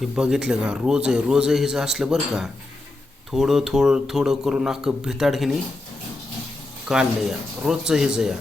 हे बघितलं का? रोज आहे रोज आहे हिचं असलं बरं का? थोडं थोडं थोडं करून अख्खं भिताड हिने काढलं या. रोजचं हिचं या.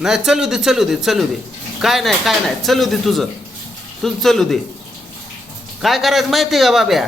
नाही चलू दे चलू दे चलू दे. काय नाही काय नाही. चलू दे तुझं. तुझं चलू दे. काय करायचं माहिती आहे का बाब्या?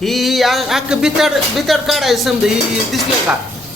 ही ही आ- अख्खं बिताड बिताड काढायचं समजा. ही दिसलं का?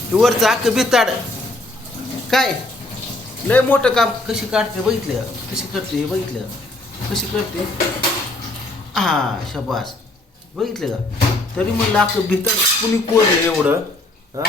ही वरचं अख्खं बिताड काय? लय मोठं काम कशी काढते बघितलं? कशी करते हे बघितलं? कशी करते? हा शबास. बघितलं का? तरी म्हणलं अख्खं भीतर कुणी कोरलं एवढं? हा?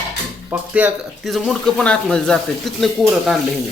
फक्त त्या तिचं मुडकं पण आतमध्ये जाते तिथनं कोरत आणलं हिने.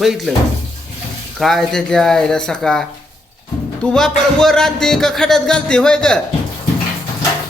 बघितलं? काय त्याच्या आईला सका? तू वापर वर आणते का खड्यात घालते? होय का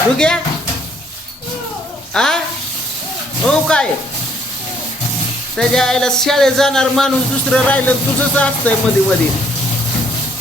तू घ्या आ? हो काय? त्याच्या आईला शाळेत जाणार माणूस दुसरं राहिलं तुझंच असतंयमध्ये मध्ये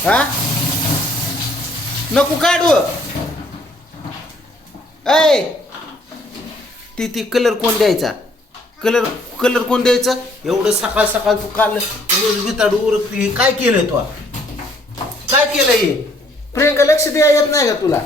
हा? नको काढू. ऐ ती ती कलर कोण द्यायचा? कलर कलर कोण द्यायचा? एवढं सकाळ सकाळ तू काल रोज उरत हे काय केलंय तू? काय केलं हे? प्रियंका लक्ष द्या येत नाही का तुला?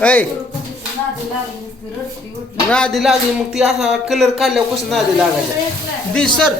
ऐ. नादी लागली मग ती असा कलर काढल्यावर कसं नादी लागायचा? दि सर.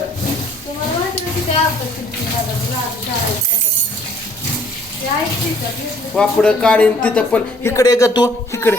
वापड काढीन तिथं पण. इकडे ग तू इकडे.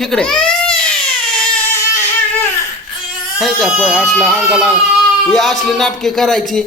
इकडे. हे का पण असला अंगाला. हे असली नाटके करायची.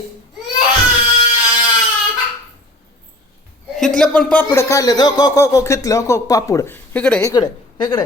हिथलं पण पापड खाल्ले हो को को को खितलं हो को पापड. इकडे इकडे इकडे.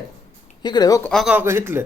इकडे हो अगं अगं हिथलं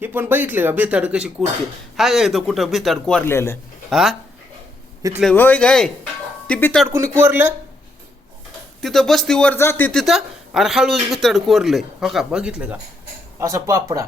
ही पण बघितलं का भिताड कशी कुरते? हा काय तो कुठं भिताड कोरलेलं. हा? इथलं होय गाय ती भिताड कुणी कोरलं? तिथं बस्तीवर जाते तिथं आणि हळूच भिताड कोरले. हो का? बघितलं का? असा पापडा.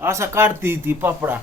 असा काढते ती पापडा.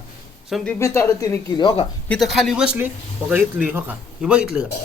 समजी भिताड तिने केली हो का? इथं खाली बसली. हो का? इथली हो का? ही बघितलं का?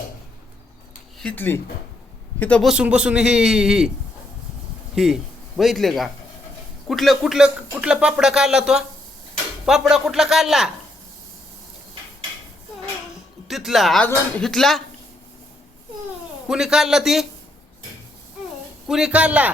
हिथली इथं बसून बसून ही ही ही. ही. बघितले का? कुठलं कुठलं कुठला पापडा काढला तो? पापडा कुठला काढला? तिथला. अजून हिथला कुणी काढला ती? कुणी काढला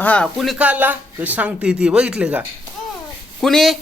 हा कुणी काढला ते सांगते ती बघितले का? कुणी?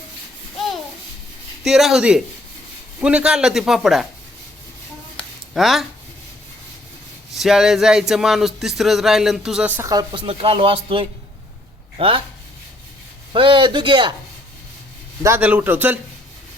ते राहू दे. कुणी काढला ती पापडा? हा? शाळेत जायचं माणूस तिसरंच राहिलं आणि तुझा सकाळपासून कालो असतोय. हा? होय दुग्या. दादाला उठव चल.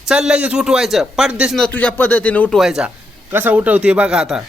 चल लगेच उठवायचं. पडदेस ना तुझ्या पद्धतीने उठवायचा. कसा उठवते बघा आता.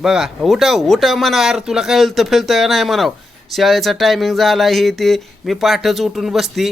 बघा उठाव उठाव म्हणा अरे तुला कळतं फिरतं नाही म्हणाव. शाळेचा टायमिंग झाला हे ते मी पाठच उठून बसती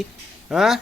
हां?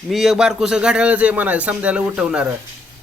मी एक बारकोसं घड्याळच आहे म्हणाय समजायला उठवणार.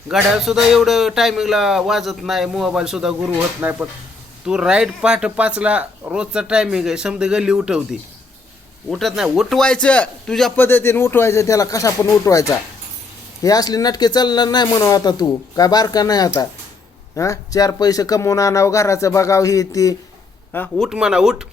घड्याळसुद्धा एवढं टायमिंगला वाजत नाही मोबाईलसुद्धा गुरु होत नाही पण तू राईट पाठ पाचला रोजचा टायमिंग आहे समजा गल्ली उठवती. उठत नाही उठवायचं तुझ्या पद्धतीने उठवायचं त्याला कसा पण उठवायचा. हे असले नाटके चालणार नाही म्हणावं आता तू काय बारका नाही आता. हां? चार पैसे कमवून आणावं घराचं बघावं हे ते. हां? उठ म्हणा उठ.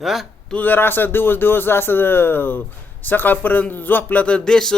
हां? तू जर असा दिवस दिवस असं सकाळपर्यंत झोपला तर देश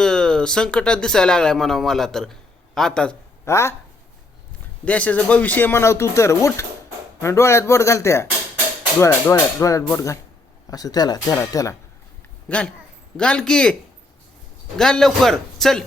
संकटात दिसायला लागलाय म्हणावं मला तर. आताच हा? देशाचं भविष्य म्हणावं तू तर. उठ. आणि डोळ्यात बोट घाल त्या. डोळ्यात डोळ्यात डोळ्यात बोट घाल. असं त्याला त्याला त्याला. घाल. घाल की. घाल लवकर. चल.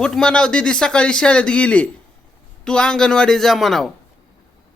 उठ म्हणावं दीदी सकाळी शाळेत गेली. तू अंगणवाडी जा म्हणाव.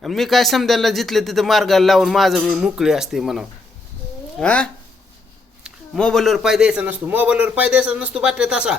मी काय समजायला जिथले तिथं मार्गाला लावून माझं मी मोकळी असते म्हणाव. हा? मोबाईलवर पाय द्यायचा नसतो. मोबाईलवर पाय द्यायचा नसतो बाटल्या तसा.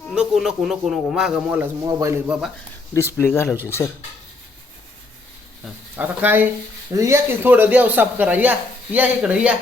नको नको नको नको. मागा मोलाच मोबाईल बाबा. डिस्प्ले घालायची सर. आता काय? या की थोडं देव साफ करा. या या इकडं या.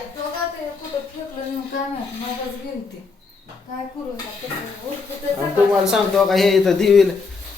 तुम्हाला सांगतो का हे इथं देवी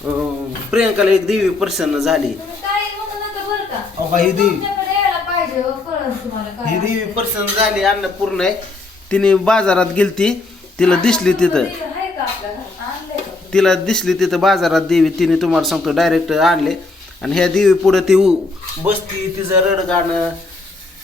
अं, प्रियंकाला एक देवी प्रसन्न झाली. अहो का ही देवी ही देवी प्रसन्न झाली अन्नपूर्ण आहे. तिने बाजारात गेलती तिला दिसली तिथं. तिला दिसली तिथं बाजारात देवी तिने तुम्हाला सांगतो डायरेक्ट आणले. आणि ह्या देवी पुढे ती उ- बसती तिचं रडगाणं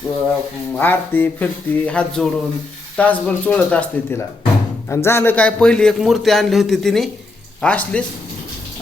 अं, आरती फिरती हात जोडून तासभर चोळत असते तिला. आणि झालं काय पहिली एक मूर्ती आणली होती तिने असलीच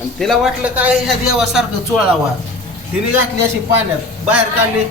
आणि तिला वाटलं काय ह्या देवासारखं चोळावा. तिने घातली अशी पाण्यात बाहेर काढली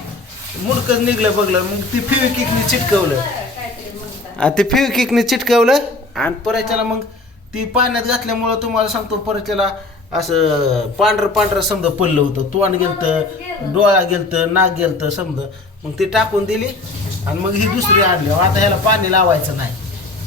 मुडकच निघलं बघलं मग ती फिविकिकने चिटकवलं. काहीतरी आणि ते फिविकिकने चिटकवलं आणि परच्याला मग ती पाण्यात घातल्यामुळं तुम्हाला सांगतो परच्याला असं पांढरं पांढरं समजा पडलं होतं. तोंड गेलतं डोळा गेलतं नाक गेलतं समजा. मग ती टाकून दिली आणि मग ही दुसरी आणली. हो, आता ह्याला पाणी लावायचं नाही.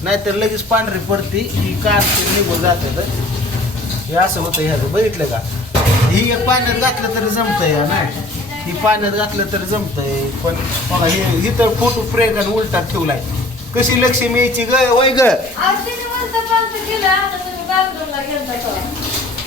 नाहीतर लगेच पांढरी पडती ही कार निघून जाते. तर हे असं होतं ह्याचं बघितलं का? ही एक पाण्यात घातलं तरी जमतंय या ना? ही पाण्यात घातलं तरी जमतंय. पण बघा हे ही तर फोटो फ्रेक आणि उलटा ठेवलाय. कशी लक्ष्मी यायची ग? वय ग? वरचं?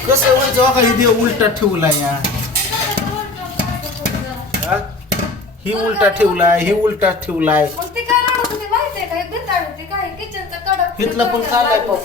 कसं व्हायचं? बघा ही देव उलटा ठेवलाय या हा? उलटा ठेवलाय ही उलटा ठेवलाय. मग ती काय रडत होती माहितीये का? एक बिताड होती काय किचनचा कडक इथला पण काढलाय पाहू.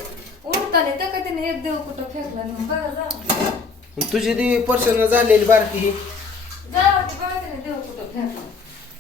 उडताना त्या का तिने एक देव कुठं फेकला नाही? बघा जा तुझी देवी पर्सन झालेली बारकी ही. जा वाटते बघा तिने देव कुठं फेकला.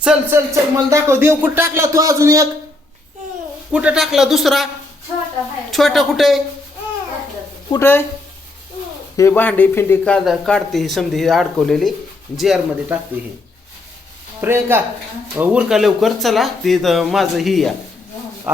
चल चल चल मला दाखव. देव कुठं टाकला तू अजून एक? कुठं टाकला दुसरा? छोटा आहे छोटा कुठे? कुठे? हे भांडी फिंडी काढ काढते ही समधी ही अडकवलेली. जारमध्ये टाकते ही. प्रियंका उरका लवकर चला. ते माझं ही या.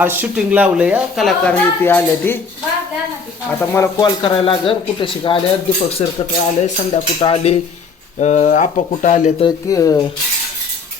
आज शूटिंग लावलं या. कलाकार हे ते. आले ती. आता मला कॉल करायला लागेल. कुठं शिका आल्या? दीपक सरकट आले? संध्या कुठं आले? आप्पा कुठं आले? तर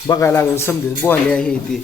बघायला लागेल. समजेल बोलले हे ती.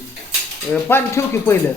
पाणी ठेव की पहिलं.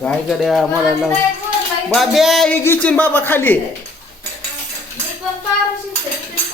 काय गड्या मला लाव. बाब्या हे घिचिन बाबा खाली.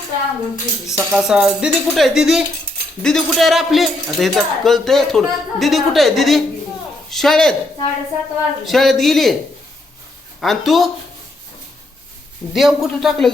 कुठं सकाळ सा दीदी कुठे आहे? दीदी? दीदी कुठे आहे रे आपली? आता हे तर कळतंय थोडं. दीदी कुठे आहे? दीदी? शाळेत. शाळेत गेली? आणि तू? देव कुठे टाकलं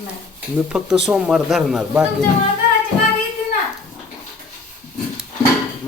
नाही? मी फक्त सोमवार धरणार बाकी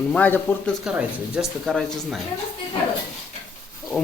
माझ्या पुरतच करायचं जास्त करायचंच नाही.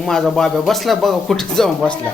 माझा बाबा बसला बघा कुठे जाऊन बसला.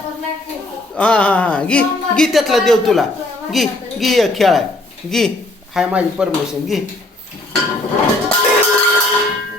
हा हा हा घे घे त्यातला देव तुला. घे घे खेळाय. घे. हाय माझी परमिशन. घे.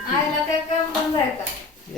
आईला काय काम का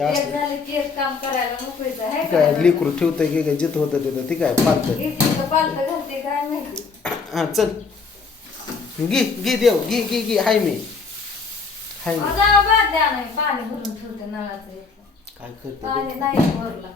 असं. एक झाले की एक काम करायला मोकळीच आहे काय लेकरू ठेवतंय की काय? जिथं होतं तिथं ती काय पालतं? घेतली तर पालतं घालते काय माहिती? हा चल. घे घे देव घे घे घे. हाय मी. हाय मी. माझा बाद द्या नाही पाणी भरून ठेवते नळाचं इथलं. काय करते पाणी नाही भरला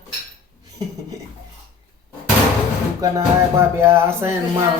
दुकान आहे बाब्या असं आहे ना मा हा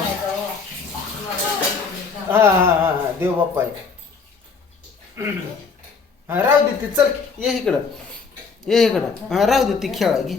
हा हा हा देव बाप्पा आहे. हा राहू दे ती चल ये इकडं. ये इकडं. हा राहू दे ती खेळा घे.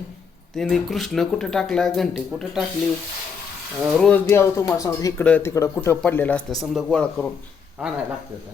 त्याने कृष्ण कुठं टाकला घंटे कुठं टाकली? अं, रोज द्यावं तुम्हाला सांगतो इकडं तिकडं कुठं पडलेलं असतं समजा गोळा करून आणायला लागतं का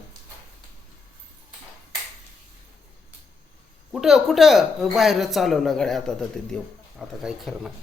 कुठं कुठं? बाहेरच चालवलं गाड्या आता तर ते देव. आता काही खरं नाही.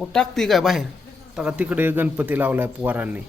मग टाकते काय बाहेर? आता तिकडे गणपती लावलाय पोरांनी.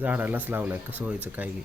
झाडालाच लावलाय कसं व्हायचं काय घे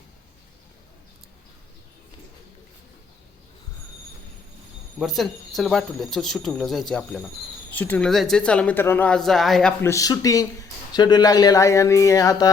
बरं चल चल बाटूले चल शूटिंगला जायचं आपल्याला. शूटिंगला जायचं आहे चला मित्रांनो आज आहे आपलं शूटिंग. शेड्यूल लागलेलं आहे आणि आता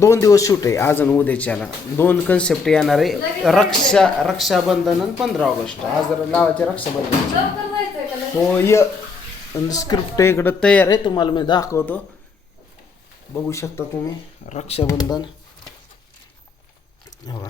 दोन दिवस शूट आहे आज आणि उद्याच्याला. दोन कन्सेप्ट येणार आहे. रक्षा रक्षाबंधन आणि पंधरा ऑगस्ट. आज जरा लावायचे रक्षाबंधन? हो य. स्क्रिप्ट इकडं तयार आहे तुम्हाला मी दाखवतो. बघू शकता तुम्ही रक्षाबंधन. हो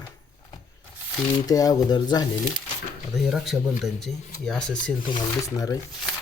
ही त्या अगोदर झालेली. आता हे रक्षाबंधनची हे असं सीन तुम्हाला दिसणार आहे.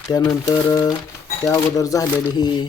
त्यानंतर त्या अगोदर झालेली ही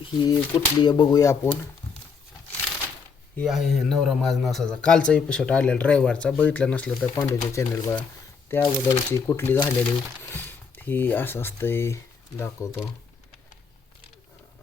ही कुठली आहे बघूया आपण. ही आहे नवरा माझ नवसाचा कालचा एपिसोड आलेला ड्रायव्हरचा बघितला नसलं तर पांडूच्या चॅनल बघा. त्या अगोदरची कुठली झालेली. ही असं असतंय दाखवतो.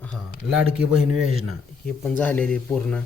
हां लाडकी बहीण योजना ही पण झालेली पूर्ण.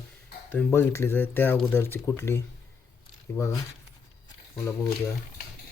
तुम्ही बघितलीच आहे त्या अगोदरची कुठली? ही बघा मला बघू द्या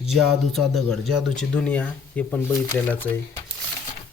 जादूचा दगड जादूची दुनिया हे पण बघितलेलाच आहे.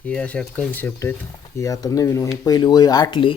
हे अशा कन्सेप्ट आहेत. ही आता नवीन वही पहिली वही आटली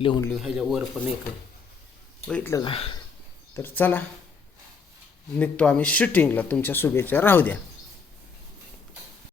लिहून लिहून ह्याच्यावर पण एक आहे. बघितलं का? तर चला निघतो आम्ही शूटिंगला तुमच्या शुभेच्छा. राहू द्या.